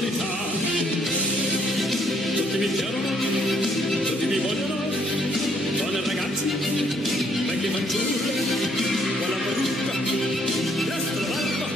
verità. Tutti mi chiedono, tutti mi vogliono, buone ragazze, vecchie fanciulle, quella parrucca, la strabarba,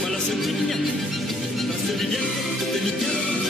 quella settiglia, la di dietro, tutti mi chiedono,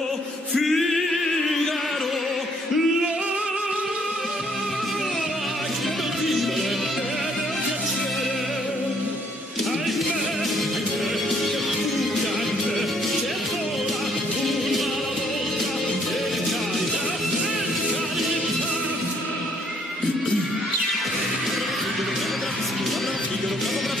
Vamos vou